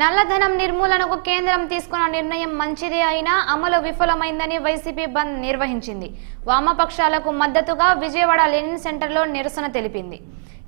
నల్లధనం నిర్మూలనకు కేంద్రం తీసుకున్న నిర్ణయం మంచిదే అయినా అమలు విఫలమైందని వైసీపీ బంద్ నిర్వహించింది. వామపక్షాలకు మద్దతుగా విజయవాడ లెనిన్ సెంటర్లో నిరసన తెలిపింది.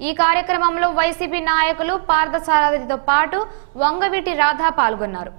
ఈ కార్యక్రమంలో వైసీపీ నాయకులు పార్థసారథితో పాటు వంగవీటి రాధా పాల్గొన్నారు.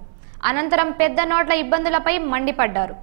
అనంతరం పెద్ద నోట్ల ఇబ్బందులపై మండిపడ్డారు.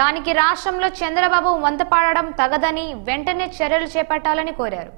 దానికి రాష్ట్రంలో చంద్రబాబు వంతపాడడం తగదని వెంటనే చర్యలు చేపట్టాలని కోరారు.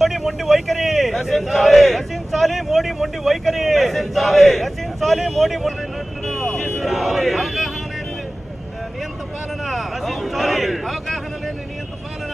మోడీ మొండి వైఖరి. రచించాలి మోడీ మొండి వైఖరి. రచించాలి మోడీ మొండి అవగాహన లేని నియంత పాలన. అవగాహన లేని నియంత పాలన.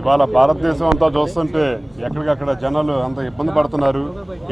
ఇవాళ భారతదేశం అంతా చూస్తుంటే ఎక్కడికక్కడ జనాలు అంత ఇబ్బంది పడుతున్నారు.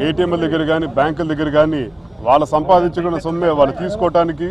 ఏటీఎంల దగ్గర కానీ బ్యాంకుల దగ్గర కానీ వాళ్ళు సంపాదించుకున్న సొమ్మే వాళ్ళు తీసుకోవటానికి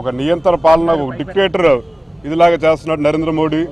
ఒక నియంత్రణ పాలన ఒక డిక్టేటర్ ఇదిలాగా చేస్తున్నాడు నరేంద్ర మోడీ.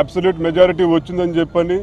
అబ్సల్యూట్ మెజారిటీ వచ్చిందని చెప్పని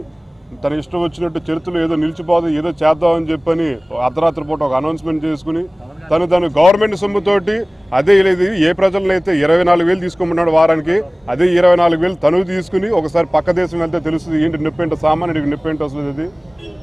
తన ఇష్టం వచ్చినట్టు చరిత్రలో ఏదో నిలిచిపోదు ఏదో చేద్దామని చెప్పని అర్ధరాత్రి పూట ఒక అనౌన్స్మెంట్ చేసుకుని తను తను గవర్నమెంట్ సొమ్ముతోటి అదే ఇది ఏ ప్రజలనైతే ఇరవై నాలుగు వేలు తీసుకోమన్నాడు వారానికి అదే ఇరవై నాలుగు వేలు తను తీసుకుని ఒకసారి పక్క దేశం వెళ్తే తెలుస్తుంది ఏంటి నొప్పి సామాన్యుడికి నొప్పి వస్తుంది అసలు ఇది.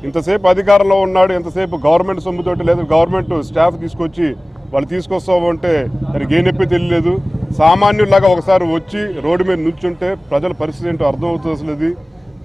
ఇంతసేపు అధికారంలో ఉన్నాడు ఎంతసేపు గవర్నమెంట్ సొమ్ముతోటి లేదా గవర్నమెంట్ స్టాఫ్ తీసుకొచ్చి వాళ్ళు తీసుకొస్తామంటే దానికి ఏ నొప్పి తెలియలేదు. సామాన్యులాగా ఒకసారి వచ్చి రోడ్డు మీద నుంచుంటే ప్రజల పరిస్థితి ఏంటో అర్థమవుతుంది అసలు ఇది.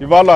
ఇవాళ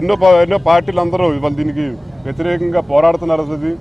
ఎన్నో ఎన్నో పార్టీలు అందరూ ఇవాళ దీనికి వ్యతిరేకంగా పోరాడుతున్నారు అసలు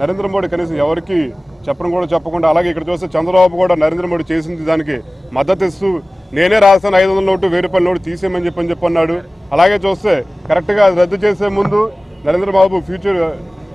నరేంద్ర మోడీ కనీసం ఎవరికి చెప్పడం కూడా చెప్పకుండా అలాగే ఇక్కడ చూస్తే చంద్రబాబు కూడా నరేంద్ర మోడీ చేసింది దానికి మద్దతు ఇస్తూ నేనే రాస్తాను ఐదు వందల నోటు వెయ్యి రూపాయల నోటు తీసేయమని చెప్పని చెప్పన్నాడు. అలాగే చూస్తే కరెక్ట్గా రద్దు చేసే ముందు నరేంద్ర బాబు ఫ్యూచర్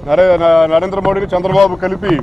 నరే నరేంద్ర మోడీని చంద్రబాబు కలిపి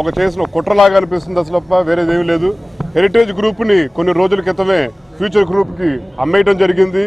ఒక చేసిన కుట్రలాగా అనిపిస్తుంది అసలు తప్ప వేరేది ఏమీ లేదు. హెరిటేజ్ గ్రూప్ని కొన్ని రోజుల క్రితమే ఫ్యూచర్ గ్రూప్కి అమ్మేయడం జరిగింది.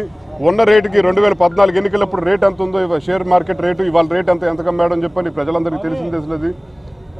ఉన్న రేటుకి రెండు వేల పద్నాలుగు ఎన్నికలప్పుడు రేట్ ఎంత ఉందో షేర్ మార్కెట్ రేటు ఇవాళ రేట్ ఎంత ఎంత కమ్మాడని చెప్పని ప్రజలందరికీ తెలిసింది అసలు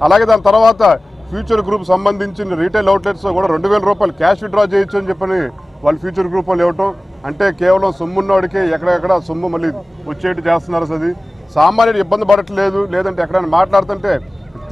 అలాగే దాని తర్వాత ఫ్యూచర్ గ్రూప్ సంబంధించిన రీటైల్ అవుట్లెట్స్ కూడా రెండు వేల రూపాయలు క్యాష్ విడ్రా చేయొచ్చు అని చెప్పని వాళ్ళు ఫ్యూచర్ గ్రూప్ వాళ్ళు ఇవ్వటం. అంటే కేవలం సొమ్మున్నోడికే ఎక్కడెక్కడ సొమ్ము మళ్ళీ వచ్చేట్టు చేస్తున్నారు అసలు అది. సామాన్యుడు ఇబ్బంది పడట్లేదు. లేదంటే ఎక్కడైనా మాట్లాడుతుంటే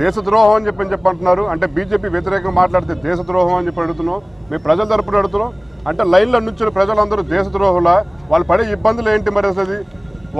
దేశద్రోహం అని చెప్పి చెప్పంటున్నారు. అంటే బీజేపీ వ్యతిరేకంగా మాట్లాడితే దేశద్రోహం అని చెప్పి అడుగుతున్నాం. మేము ప్రజల తరపున అడుగుతున్నాం. అంటే లైన్లో నుంచిన ప్రజలందరూ దేశద్రోహుల? వాళ్ళు పడే ఇబ్బందులు ఏంటి మరి అసలు?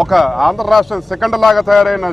ఒక ఆంధ్ర రాష్ట్రం సెకండ్ లాగా తయారైన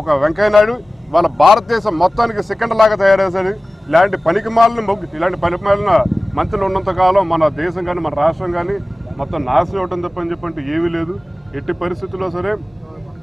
ఒక వెంకయ్య నాయుడు వాళ్ళ భారతదేశం మొత్తానికి సెకండ్ లాగా తయారేసాడు ఇలాంటి పనికిమాలను మొగ్గు ఇలాంటి పనికిమాలిన మంత్రులు ఉన్నంత కాలం మన దేశం కానీ మన రాష్ట్రం కానీ మొత్తం నాశనం అవటం తప్పని చెప్పంటే ఏమీ లేదు. ఎట్టి పరిస్థితుల్లో సరే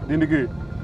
దీనికి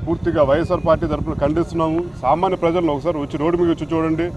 పూర్తిగా వైఎస్ఆర్ పార్టీ తరఫున ఖండిస్తున్నాము. సామాన్య ప్రజలను ఒకసారి వచ్చి రోడ్డు మీద వచ్చి చూడండి.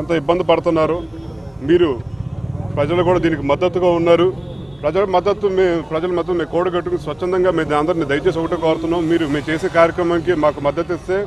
ఎంత ఇబ్బంది పడుతున్నారో? మీరు ప్రజలు కూడా దీనికి మద్దతుగా ఉన్నారు. ప్రజల మద్దతు మీ ప్రజల మద్దతు మేము కూడగట్టుకుని స్వచ్ఛందంగా మేము అందరినీ దయచేసి ఒకటే కోరుతున్నాం. మీరు మేము చేసే కార్యక్రమానికి మాకు మద్దతు ఇస్తే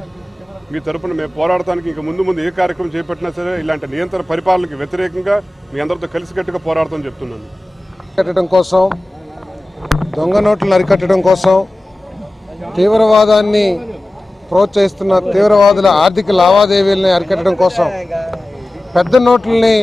మీ తరపున మేము పోరాడటానికి ఇంకా ముందు ముందు ఏ కార్యక్రమం చేపట్టినా సరే ఇలాంటి నియంత్రణ పరిపాలనకి వ్యతిరేకంగా మీ అందరితో కలిసికట్టుగా పోరాడతామని చెప్తున్నాను. అరికట్టడం కోసం దొంగ నోట్లను అరికట్టడం కోసం తీవ్రవాదాన్ని ప్రోత్సహిస్తున్న తీవ్రవాదుల ఆర్థిక లావాదేవీలని అరికట్టడం కోసం పెద్ద నోట్లని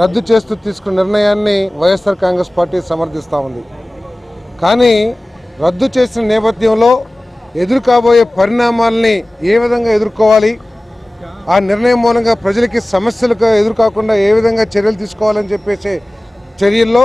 రద్దు చేస్తూ తీసుకున్న నిర్ణయాన్ని వైఎస్ఆర్ కాంగ్రెస్ పార్టీ సమర్థిస్తూ ఉంది. కానీ రద్దు చేసిన నేపథ్యంలో ఎదురు కాబోయే పరిణామాలని ఏ విధంగా ఎదుర్కోవాలి? ఆ నిర్ణయం మూలంగా ప్రజలకి సమస్యలకు ఎదురుకాకుండా ఏ విధంగా చర్యలు తీసుకోవాలని చెప్పేసి చర్యల్లో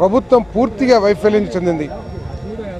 ప్రభుత్వం పూర్తిగా వైఫల్యం చెందింది.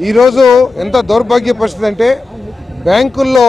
ఈరోజు ఎంత దౌర్భాగ్య పరిస్థితి అంటే బ్యాంకుల్లో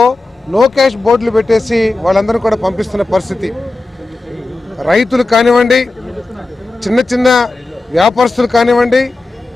నో క్యాష్ బోర్డులు పెట్టేసి వాళ్ళందరూ కూడా పంపిస్తున్న పరిస్థితి. రైతులు కానివ్వండి చిన్న చిన్న వ్యాపారస్తులు కానివ్వండి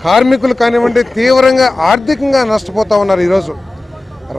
కార్మికులు కానివ్వండి తీవ్రంగా ఆర్థికంగా నష్టపోతూ ఉన్నారు ఈరోజు.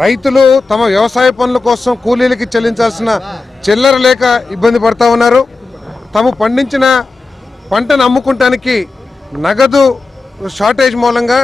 రైతులు తమ వ్యవసాయ పనుల కోసం కూలీలకి చెల్లించాల్సిన చిల్లర లేక ఇబ్బంది పడతా ఉన్నారు. తాము పండించిన పంటను అమ్ముకుంటానికి నగదు షార్టేజ్ మూలంగా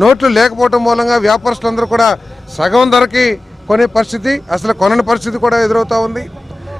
నోట్లు లేకపోవడం మూలంగా వ్యాపారస్తులందరూ కూడా సగం ధరకి కొనే పరిస్థితి అసలు కొనని పరిస్థితి కూడా ఎదురవుతూ ఉంది.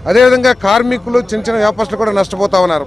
అదేవిధంగా కార్మికులు చిన్న చిన్న వ్యాపారస్తులు కూడా నష్టపోతూ ఉన్నారు.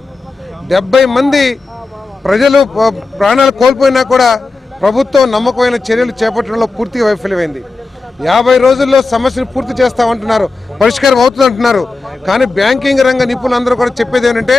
డెబ్బై మంది ప్రజలు ప్రాణాలు కోల్పోయినా కూడా ప్రభుత్వం నమ్మకమైన చర్యలు చేపట్టడంలో పూర్తిగా వైఫల్యమైంది. యాభై రోజుల్లో సమస్యను పూర్తి చేస్తామంటున్నారు పరిష్కారం అవుతుందంటున్నారు. కానీ బ్యాంకింగ్ రంగ నిపుణులందరూ కూడా చెప్పేది ఏంటంటే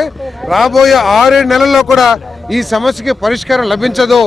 రాబోయే ఆరేడు నెలల్లో కూడా ఈ సమస్యకి పరిష్కారం లభించదు.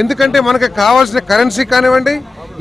ఎందుకంటే మనకు కావాల్సిన కరెన్సీ కానివ్వండి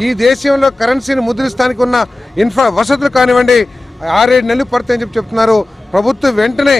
ఈ దేశంలో కరెన్సీని ముద్రిస్తానికి ఉన్న ఇన్ఫ్రా వసతులు కానివ్వండి ఆరేడు నెలలు పడతాయని చెప్పి చెప్తున్నారు. ప్రభుత్వం వెంటనే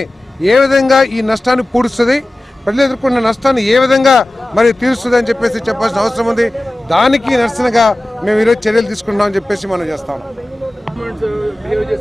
ఏ విధంగా ఈ నష్టాన్ని పూడుస్తుంది ప్రజలు ఎదుర్కొన్న నష్టాన్ని ఏ విధంగా మరి తీరుస్తుంది అని చెప్పేసి చెప్పాల్సిన అవసరం ఉంది. దానికి నిరసనగా మేము ఈరోజు చర్యలు తీసుకుంటామని చెప్పేసి మనం చేస్తాం.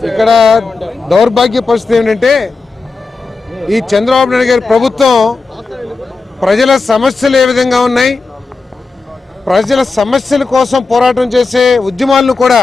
ఇక్కడ దౌర్భాగ్య పరిస్థితి ఏంటంటే ఈ చంద్రబాబు నాయుడు గారి ప్రభుత్వం ప్రజల సమస్యలు ఏ విధంగా ఉన్నాయి ప్రజల సమస్యల కోసం పోరాటం చేసే ఉద్యమాలను కూడా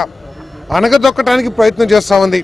అణగదొక్కడానికి ప్రయత్నం చేస్తూ ఉంది.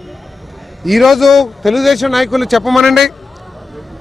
ఈరోజు తెలుగుదేశం నాయకులు చెప్పమనండి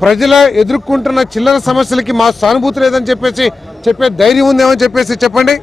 ప్రజల ఎదుర్కొంటున్న చిల్లర సమస్యలకి మా సానుభూతి లేదని చెప్పేసి చెప్పే ధైర్యం ఉందేమని చెప్పేసి చెప్పండి.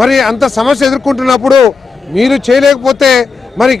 మరి అంత సమస్య ఎదుర్కొంటున్నప్పుడు మీరు చేయలేకపోతే మరి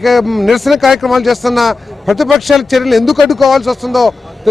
నిరసన కార్యక్రమాలు చేస్తున్న ప్రతిపక్షాల చర్యలు ఎందుకు అడ్డుకోవాల్సి వస్తుందో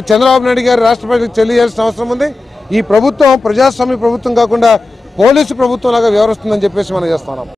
చంద్రబాబు నాయుడు గారు రాష్ట్రపతికి తెలియజేయాల్సిన అవసరం ఉంది. ఈ ప్రభుత్వం ప్రజాస్వామ్య ప్రభుత్వం కాకుండా పోలీసు ప్రభుత్వం లాగా వ్యవహరిస్తుందని చెప్పేసి మనం చేస్తున్నాం.